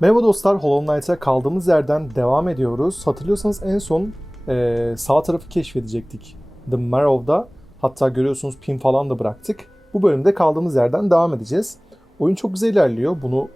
Merhaba dostlar, Hollow Knight'a kaldığımız yerden devam ediyoruz. Hatırlıyorsanız en son eee, sağ tarafı keşfedecektik. The Marrow'da. Hatta görüyorsunuz pin falan da bıraktık. Bu bölümde kaldığımız yerden devam edeceğiz. Oyun çok güzel ilerliyor. Bunu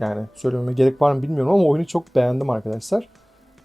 yani söylememe gerek var mı bilmiyorum ama oyunu çok beğendim arkadaşlar.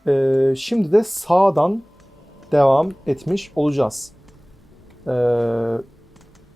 Eee, şimdi de sağdan devam etmiş olacağız. Eee,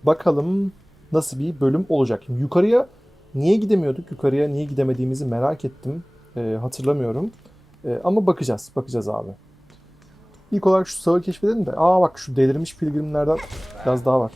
bakalım nasıl bir bölüm olacak. Yukarıya Niye gidemiyorduk? Yukarıya niye gidemediğimizi merak ettim. Ee, hatırlamıyorum. Ee, ama bakacağız. Bakacağız abi. İlk olarak şu sağı keşfedelim de. Aa bak şu delirmiş pilgrimlerden biraz daha var.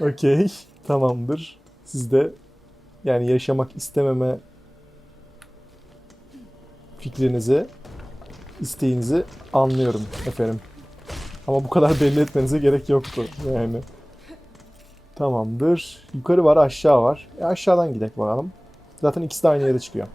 Okey. Tamamdır. Siz de yani yaşamak istememe fikrinizi, isteğinizi anlıyorum efendim. Ama bu kadar belli etmenize gerek yoktu yani. Tamamdır. Yukarı var, aşağı var. E aşağıdan gidelim bakalım. Zaten ikisi de aynı yere çıkıyor.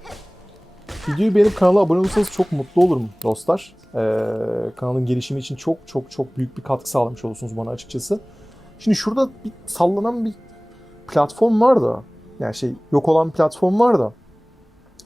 Videoyu beğenip kanala abone olursanız çok mutlu olurum dostlar. Ee, kanalın gelişimi için çok çok çok büyük bir katkı sağlamış olursunuz bana açıkçası. Şimdi şurada bir sallanan bir platform var da. Yani şey yok olan platform var da.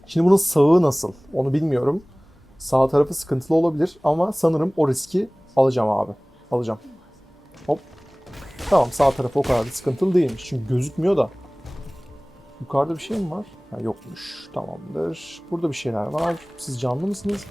Şimdi bunun sağı nasıl? Onu bilmiyorum. Sağ tarafı sıkıntılı olabilir ama sanırım o riski alacağım abi. Alacağım. Hop. Tamam sağ tarafı o kadar da sıkıntılı değilmiş. Çünkü gözükmüyor da. Yukarıda bir şey mi var? Ha, yokmuş. Tamamdır. Burada bir şeyler var. Siz canlı mısınız?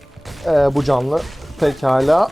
Ee, bu canlı. Pekala.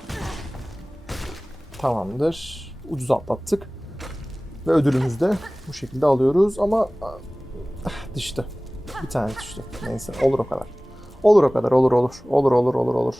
Tamamdır. Ucuz atlattık. Ve ödülümüzü de bu şekilde alıyoruz ama düştü. Bir tane düştü. Neyse olur o kadar. Olur o kadar. Olur olur. Olur olur olur olur.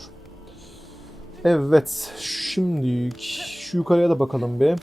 Evet. Şimdi şu yukarıya da bakalım bir.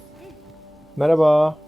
Merhaba.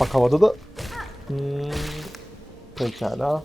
Bak havada da... Hmm, pekala.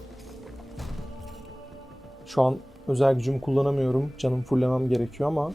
Şu an özel gücümü kullanamıyorum. Canım fullemem gerekiyor ama...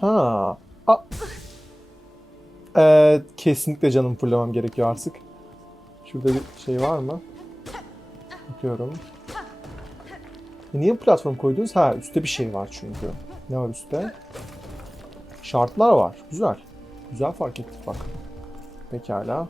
Ha. A Ee, kesinlikle canım fullemem gerekiyor artık. Şurada bir şey var mı? Bakıyorum. E niye platform koydunuz? Ha üstte bir şey var çünkü. Ne var üstte? Şartlar var. Güzel. Güzel fark ettik bak. Pekala.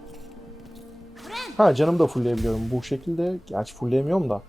Ha canımı da fullleyebiliyorum bu şekilde. Gerçi fullleyemiyorum da.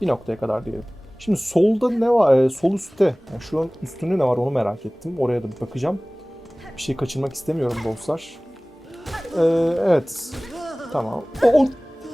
Bir noktaya kadar diyelim. Şimdi solda ne var? Ee, sol üstte. Yani şu an üstünde ne var onu merak ettim. Oraya da bir bakacağım. Bir şey kaçırmak istemiyorum dostlar. Ee, evet. Tamam. O,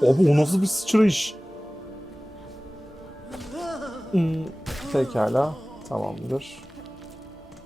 abi o nasıl bir sıçrayış? Hmm, pekala. Tamamdır.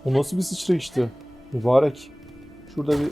O nasıl bir sıçrayıştı? Mübarek. Şurada bir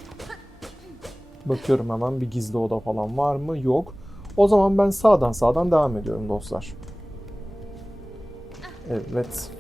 bakıyorum hemen bir gizli oda falan var mı? Yok. O zaman ben sağdan sağdan devam ediyorum dostlar. Evet.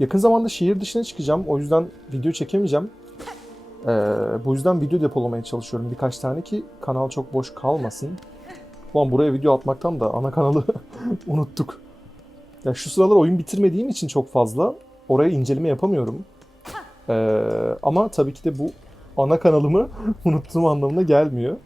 Yakın zamanda şehir dışına çıkacağım. O yüzden video çekemeyeceğim. Ee, bu yüzden video depolamaya çalışıyorum birkaç tane ki kanal çok boş kalmasın. Ulan buraya video atmaktan da ana kanalı unuttuk. Ya şu sıralar oyun bitirmediğim için çok fazla oraya inceleme yapamıyorum. Ee, ama tabii ki de bu ana kanalımı unuttuğum anlamına gelmiyor.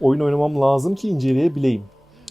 Oyun oynamam lazım ki inceleyebileyim.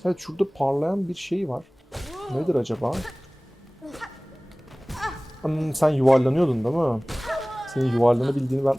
Evet şurada parlayan bir şey var. Nedir acaba? Hmm, sen yuvarlanıyordun değil mi? Senin yuvarlanabildiğini ben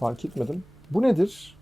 fark etmedim. Bu nedir?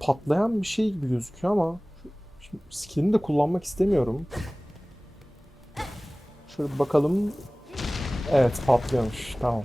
Patlayan bir şey gibi gözüküyor ama şimdi skillini de kullanmak istemiyorum. Şöyle bakalım. Evet patlıyormuş. Tamam.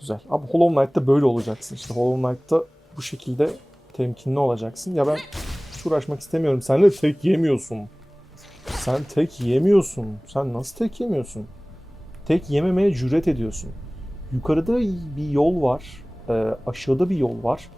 Güzel. Abi Hollow Knight'ta böyle olacaksın. İşte Hollow Knight'ta bu şekilde temkinli olacaksın. Ya ben hiç uğraşmak istemiyorum. Sen de tek yemiyorsun. Sen tek yemiyorsun. Sen nasıl tek yemiyorsun? Tek yememeye cüret ediyorsun. Yukarıda bir yol var. Ee, aşağıda bir yol var.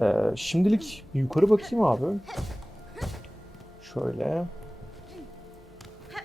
Ee, şimdilik yukarı bakayım abi. Şöyle.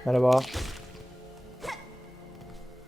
Merhaba.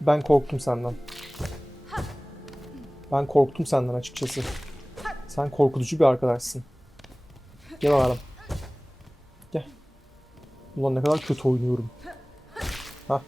Ben korktum senden. Ben korktum senden açıkçası. Sen korkutucu bir arkadaşsın. Gel bakalım. Gel. Ulan ne kadar kötü oynuyorum. Hah.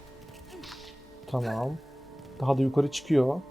Tamam. Daha da yukarı çıkıyor.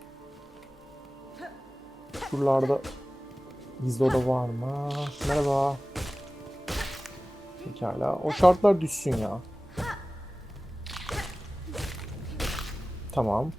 Şuralarda gizli oda var mı? Merhaba. Pekala. O şartlar düşsün ya. Tamam.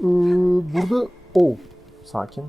Ee, burada... Oh. Sakin.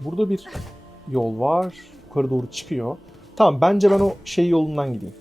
Burada bir yol var. Yukarı doğru çıkıyor. Tamam bence ben o şey yolundan gideyim.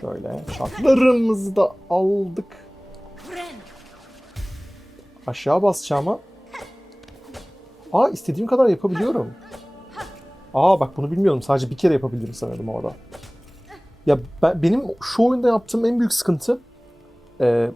Şöyle şartlarımızı da aldık. Aşağı basacağıma. Aa istediğim kadar yapabiliyorum. Aa bak bunu bilmiyordum. Sadece bir kere yapabildim sanıyordum orada. Ya ben, benim şu oyunda yaptığım en büyük sıkıntı e,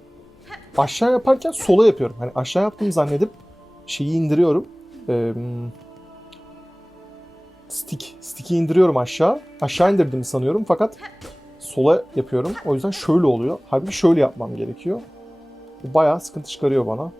aşağı yaparken sola yapıyorum. Hani aşağı yaptım zannedip şeyi indiriyorum. E, stick. Stick'i indiriyorum aşağı. Aşağı indirdiğimi sanıyorum fakat sola yapıyorum. O yüzden şöyle oluyor. Halbuki şöyle yapmam gerekiyor. Bu bayağı sıkıntı çıkarıyor bana.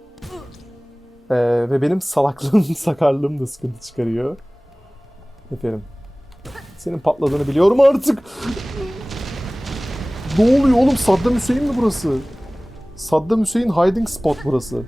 Ee, ve benim salaklığım, sakarlığım da sıkıntı çıkarıyor. Efendim. Senin patladığını biliyorum artık. Ne oluyor oğlum? Saddam Hüseyin mi burası? Saddam Hüseyin hiding spot burası.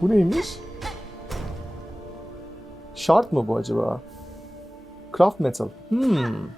Bu neymiş? Şart mı bu acaba? Craft metal. Hmm.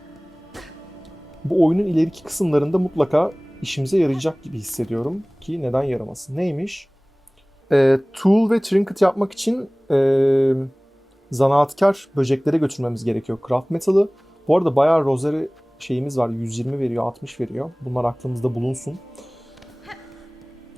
Bu oyunun ileriki kısımlarında mutlaka işimize yarayacak gibi hissediyorum. Ki neden yaramasın? Neymiş? Ee, tool ve trinket yapmak için ee, zanaatkar böceklere götürmemiz gerekiyor craft metal'ı. Bu arada bayağı rosary şeyimiz var. 120 veriyor, 60 veriyor. Bunlar aklımızda bulunsun.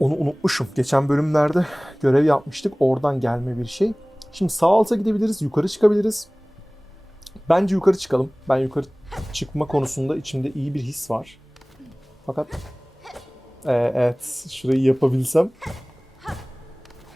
Onu unutmuşum. Geçen bölümlerde görev yapmıştık. Oradan gelme bir şey. Şimdi sağ alta gidebiliriz, yukarı çıkabiliriz. Bence yukarı çıkalım. Ben yukarı çıkma konusunda içimde iyi bir his var. Fakat Ee, evet, şurayı yapabilsem.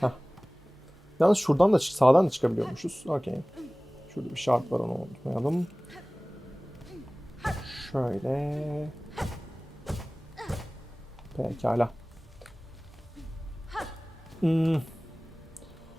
Heh. Yalnız şuradan da sağdan da çıkabiliyormuşuz. Okey. Şurada bir şart var onu unutmayalım. Şöyle. Pekala. Hmm.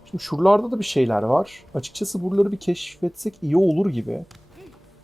Şimdi şuralarda da bir şeyler var. Açıkçası buraları bir keşfetsek iyi olur gibi.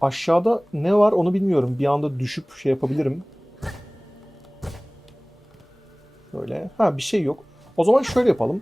Aşağıda ne var onu bilmiyorum. Bir anda düşüp şey yapabilirim. Böyle. Ha bir şey yok. O zaman şöyle yapalım.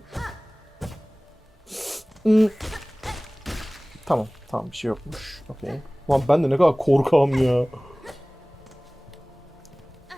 Hmm. Tamam. Tamam bir şey yokmuş. Okey. Lan ben de ne kadar korkağım ya.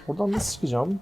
Buradan nasıl çıkacağım?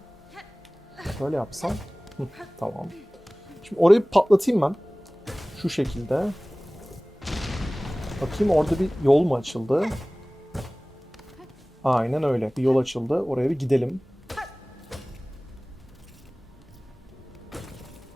Şöyle yapsam. Hı, tamam. Şimdi orayı patlatayım ben. Şu şekilde. Bakayım orada bir yol mu açıldı? Aynen öyle. Bir yol açıldı. Oraya bir gidelim.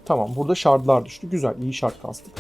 Tamam. Burada şardlar düştü. Güzel. iyi şart kastık.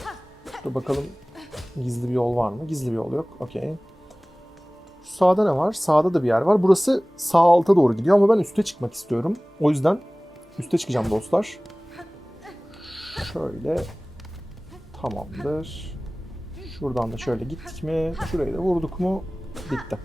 Dur bakalım gizli bir yol var mı? Gizli bir yol yok. Okey. Sağda ne var? Sağda da bir yer var. Burası sağ alta doğru gidiyor ama ben üste çıkmak istiyorum. O yüzden üste çıkacağım dostlar. Şöyle. Tamamdır. Şuradan da şöyle gittik mi? Şurayı da vurduk mu? Bitti.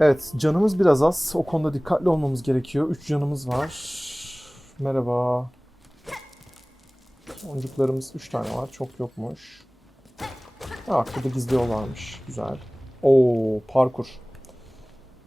Evet, canımız biraz az. O konuda dikkatli olmamız gerekiyor. 3 canımız var. Merhaba. Boncuklarımız 3 tane var. Çok yokmuş. Ha, burada gizli yol varmış. Güzel. Oo, parkur.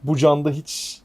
Bu canda hiç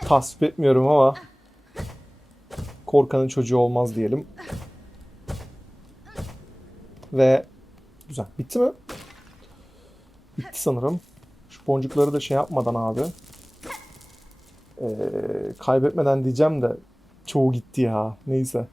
tasvip etmiyorum ama korkanın çocuğu olmaz diyelim. Ve güzel. Bitti mi? Bitti sanırım. Şu boncukları da şey yapmadan abi. Ee, kaybetmeden diyeceğim de çoğu gitti ya. Neyse.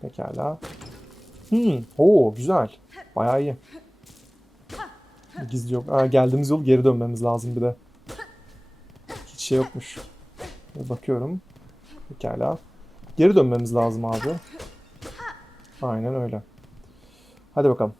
Pekala. Hmm. Oo güzel. Bayağı iyi. Gizli yok. Aa, geldiğimiz yol geri dönmemiz lazım bir de. Hiç şey yokmuş. Bakıyorum. Pekala. Geri dönmemiz lazım abi. Aynen öyle. Hadi bakalım.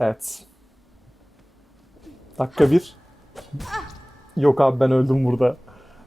Evet. Dakika bir. Yok abi ben öldüm burada.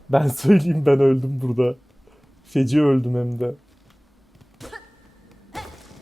Ben söyleyeyim ben öldüm burada. Feci öldüm hem de.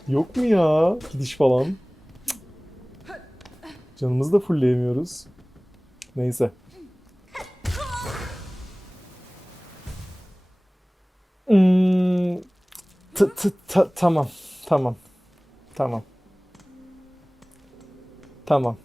Yok mu ya gidiş falan? Canımızı da fullleyemiyoruz. Neyse. T- t- ta- tamam. Tamam. Tamam. Tamam.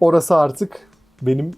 Orası artık benim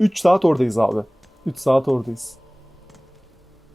3 saat oradayız abi. 3 saat oradayız.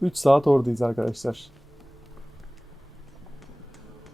3 saat oradayız arkadaşlar.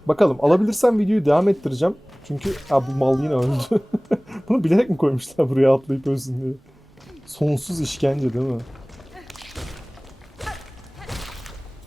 Bakalım alabilirsem videoyu devam ettireceğim. Çünkü ha, bu mal yine öldü. Bunu bilerek mi koymuşlar buraya atlayıp ölsün diye. Sonsuz işkence değil mi?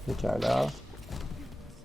Pekala.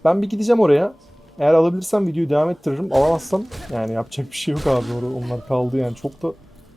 Ben bir gideceğim oraya. Eğer alabilirsem videoyu devam ettiririm. Alamazsam yani yapacak bir şey yok abi. Onlar kaldı yani. Çok da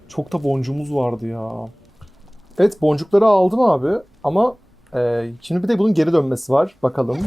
çok da boncuğumuz vardı ya. Evet boncukları aldım abi. Ama e, şimdi bir de bunun geri dönmesi var. Bakalım.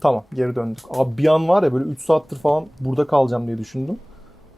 Tamam geri döndük. Abi bir an var ya böyle 3 saattir falan burada kalacağım diye düşündüm.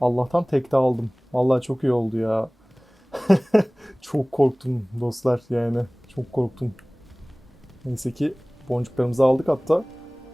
Allah'tan tekte aldım. Vallahi çok iyi oldu ya. çok korktum dostlar yani. Çok korktum. Neyse ki boncuklarımızı aldık hatta.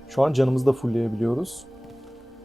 Şu an canımızı da fullleyebiliyoruz.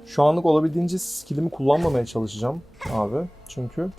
Şu anlık olabildiğince skillimi kullanmamaya çalışacağım abi. Çünkü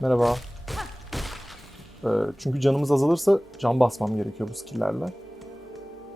merhaba. Ee, çünkü canımız azalırsa can basmam gerekiyor bu skill'lerle.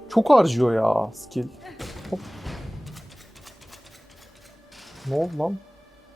Çok harcıyor ya skill. Hop. Ne oldu lan?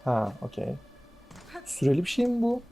Ha, okey. Süreli bir şey mi bu?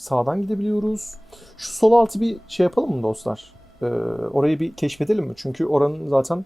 Sağdan gidebiliyoruz. Şu sol altı bir şey yapalım mı dostlar? Ee, orayı bir keşfedelim mi? Çünkü oranın zaten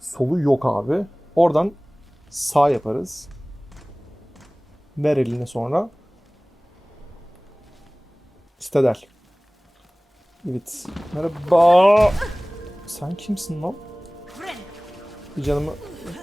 solu yok abi. Oradan sağ yaparız. Ver eline sonra. Stedel. Evet. Merhaba. Sen kimsin lan? Bir canımı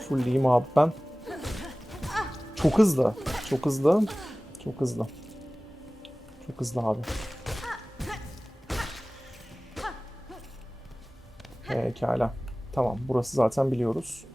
fullleyeyim abi ben. Çok hızlı. Çok hızlı. Çok hızlı. Çok hızlı abi. Pekala. Tamam. Burası zaten biliyoruz.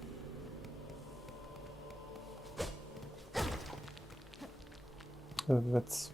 Evet.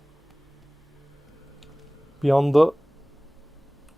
Bir anda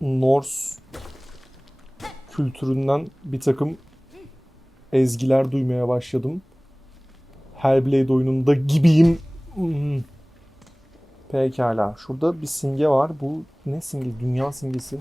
Norse kültüründen bir takım ezgiler duymaya başladım. Hellblade oyununda gibiyim. Pekala. Şurada bir simge var. Bu ne simge? Dünya simgesi.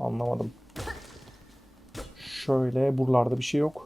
Anlamadım. Şöyle buralarda bir şey yok.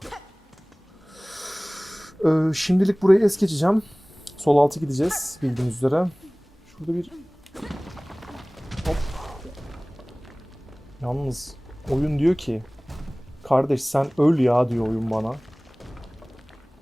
Ee, şimdilik burayı es geçeceğim. Sol altı gideceğiz bildiğiniz üzere. Şurada bir Hop. Yalnız oyun diyor ki kardeş sen öl ya diyor oyun bana.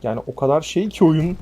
Yani o kadar şey ki oyun.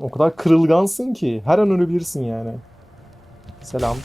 O kadar kırılgansın ki her an ölebilirsin yani. Selam.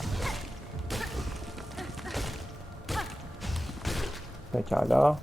Pekala.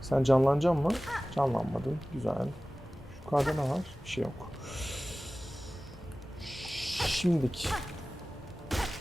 Sen canlanacaksın mı? Canlanmadın. Güzel. Yukarıda ne var? Bir şey yok. Şimdik.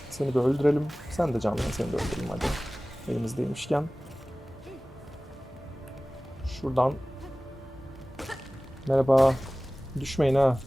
Seni de öldürelim. Sen de canlan, seni de öldürelim hadi. Elimizdeymişken. Şuradan. Merhaba. Düşmeyin ha.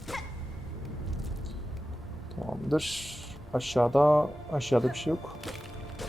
Tamamdır. Aşağıda, aşağıda bir şey yok.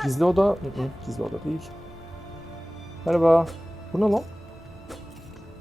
Gizli oda, Hı hı, gizli oda değil. Merhaba. Bu ne lan?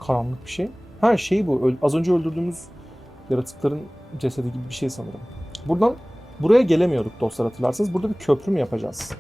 Karanlık bir şey. Ha şey bu. Az önce öldürdüğümüz yaratıkların cesedi gibi bir şey sanırım. Buradan buraya gelemiyorduk dostlar hatırlarsanız. Burada bir köprü mü yapacağız?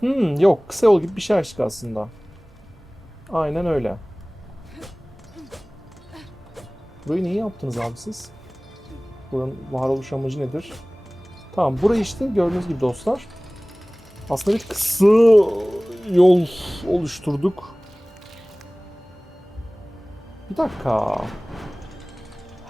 Hmm, yok. Kısa yol gibi bir şey açtık aslında. Aynen öyle. Burayı niye yaptınız abi siz? Buranın varoluş amacı nedir? Tamam burayı işte gördüğünüz gibi dostlar. Aslında bir kısa yol oluşturduk. Bir dakika.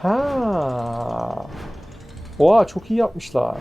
Ha. Oha çok iyi yapmışlar.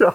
Ya.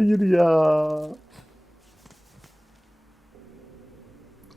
Hayır ya.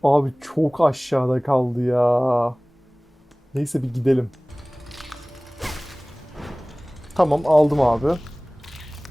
Abi çok aşağıda kaldı ya. Neyse bir gidelim. Tamam aldım abi.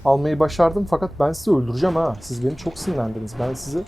Almayı başardım fakat ben sizi öldüreceğim ha. Siz beni çok sinirlendiniz. Ben sizi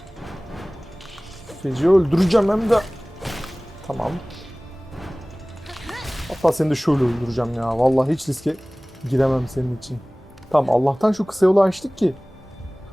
feci öldüreceğim hem de. Tamam. Hatta seni de şöyle öldüreceğim ya. Vallahi hiç riske giremem senin için. Tamam Allah'tan şu kısa yolu açtık ki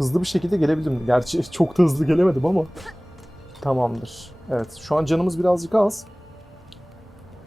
hızlı bir şekilde gelebildim. Gerçi çok da hızlı gelemedim ama tamamdır. Evet şu an canımız birazcık az.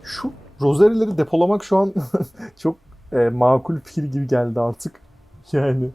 Şu rozerileri depolamak şu an çok e, makul fikir gibi geldi artık. Yani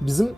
bizim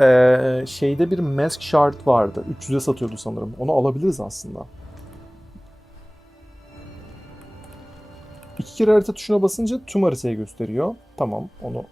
e, şeyde bir mask shard vardı. 300'e satıyordu sanırım. Onu alabiliriz aslında. İki kere harita tuşuna basınca tüm haritayı gösteriyor. Tamam onu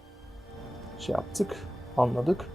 şey yaptık. Anladık.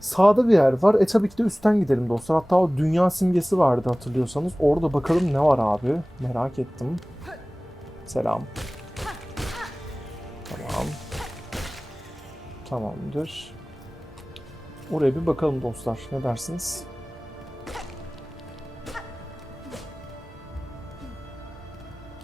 Sağda bir yer var. E tabii ki de üstten gidelim dostlar. Hatta o dünya simgesi vardı hatırlıyorsanız. Orada bakalım ne var abi. Merak ettim. Selam. Tamam. Tamamdır. Oraya bir bakalım dostlar. Ne dersiniz?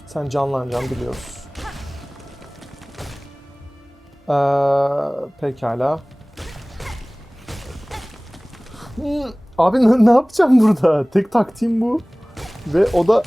Sen canlanacaksın biliyoruz. Ee, pekala. Abi ne, ne yapacağım burada? Tek taktiğim bu. Ve o da...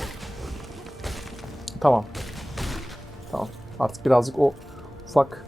Tamam. Tamam. Artık birazcık o ufak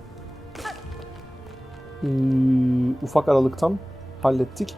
hmm, ufak aralıktan hallettik.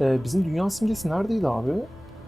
Ee, bizim dünya simgesi neredeydi abi?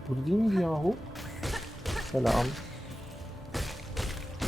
Burada değil miydi yahu? Selam.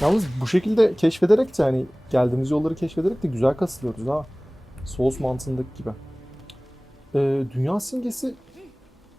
Yalnız bu şekilde keşfederek de yani geldiğimiz yolları keşfederek de güzel kasılıyoruz ha. Souls mantığındaki gibi. Ee, dünya simgesi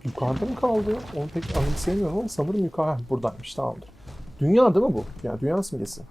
yukarıda mı kaldı? Onu pek anımsayamıyorum ama sanırım yukarı Heh, buradaymış tamamdır. Dünya değil mi bu? Yani dünya simgesi.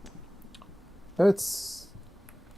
Evet.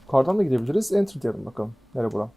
Yukarıdan da gidebiliriz. Enter diyelim bakalım. Nere bura?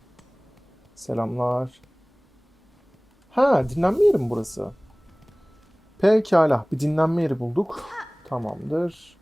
Selamlar. Ha dinlenme yeri mi burası? Pekala. Bir dinlenme yeri bulduk. Tamamdır.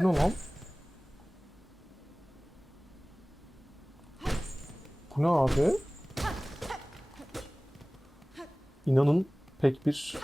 Ne lan? Bu ne abi? İnanın pek bir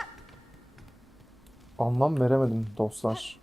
anlam veremedim dostlar.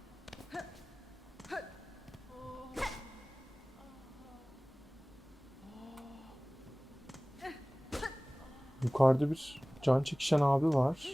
Yukarıda bir can çekişen abi var.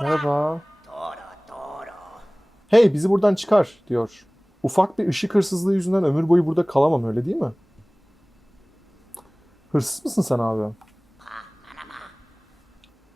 Merhaba. Hey bizi buradan çıkar diyor. Ufak bir ışık hırsızlığı yüzünden ömür boyu burada kalamam öyle değil mi? Hırsız mısın sen abi?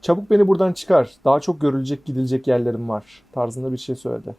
Çabuk beni buradan çıkar. Daha çok görülecek gidilecek yerlerim var. Tarzında bir şey söyledi.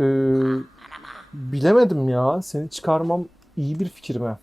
Ee, bilemedim ya. Seni çıkarmam iyi bir fikir mi?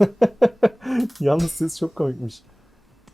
Yalnız ses çok komikmiş.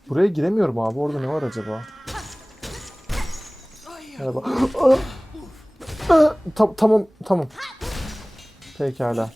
Buraya giremiyorum abi. Orada ne var acaba? Merhaba. Ta- tamam, tamam. Pekala.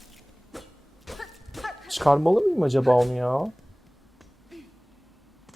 Çıkarmalı mıyım acaba onu ya?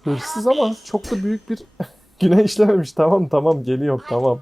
Hırsız ama çok da büyük bir günah işlememiş. Tamam tamam geliyorum tamam.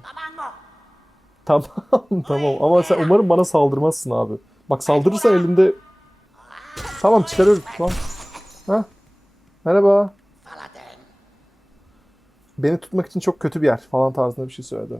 Tamam tamam ama sen umarım bana saldırmazsın abi. Bak saldırırsan elimde... Tamam çıkarıyorum. Tamam. Ha? Merhaba. Beni tutmak için çok kötü bir yer falan tarzında bir şey söyledi.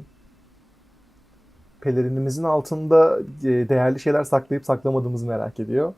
Pelerinimizin altında e, değerli şeyler saklayıp saklamadığımızı merak ediyor.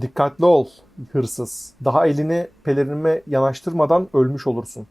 Dikkatli ol hırsız. Daha elini pelerinime yanaştırmadan ölmüş olursun.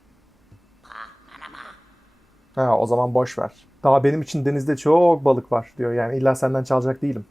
Ha o zaman boş ver. Daha benim için denizde çok balık var diyor. Yani illa senden çalacak değilim.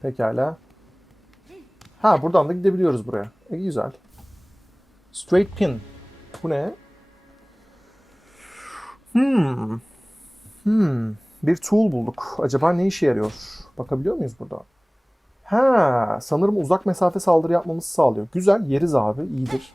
Pekala. Ha buradan da gidebiliyoruz buraya. E, güzel. Straight pin. Bu ne? Hmm. Hmm. Bir tool bulduk. Acaba ne işe yarıyor? Bakabiliyor muyuz burada? Ha, sanırım uzak mesafe saldırı yapmamızı sağlıyor. Güzel, yeriz abi, iyidir.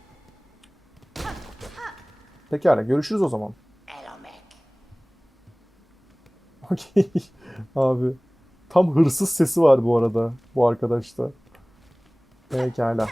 Pekala, görüşürüz o zaman. Okey. abi. Tam hırsız sesi var bu arada bu arkadaşta. Pekala.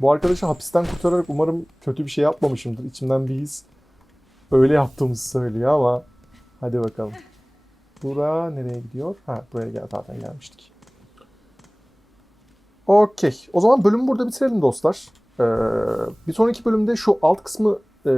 Bu arkadaşı hapisten kurtararak umarım kötü bir şey yapmamışımdır. İçimden bir his öyle yaptığımızı söylüyor ama hadi bakalım. Bura nereye gidiyor? Ha buraya gel zaten gelmiştik. Okey. O zaman bölümü burada bitirelim dostlar. Ee, bir sonraki bölümde şu alt kısmı e,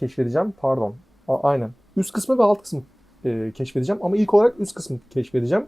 keşfedeceğim. Pardon. A- aynen. Üst kısmı ve alt kısmı e, keşfedeceğim. Ama ilk olarak üst kısmı keşfedeceğim.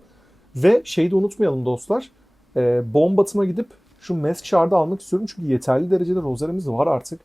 Ve şeyi de unutmayalım dostlar. E, Bombatım'a gidip şu Mask Shard'ı almak istiyorum. Çünkü yeterli derecede rozerimiz var artık.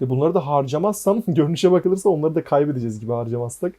Ve bunları da harcamazsam görünüşe bakılırsa onları da kaybedeceğiz gibi harcamazsak.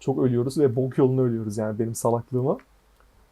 Çok ölüyoruz ve bok yolunu ölüyoruz yani benim salaklığıma.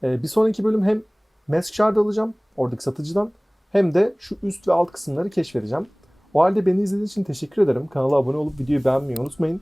E, bir sonraki bölüm hem Mask Shard alacağım oradaki satıcıdan hem de şu üst ve alt kısımları keşfedeceğim. O halde beni izlediğiniz için teşekkür ederim. Kanala abone olup videoyu beğenmeyi unutmayın.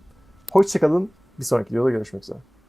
Hoşçakalın. Bir sonraki videoda görüşmek üzere.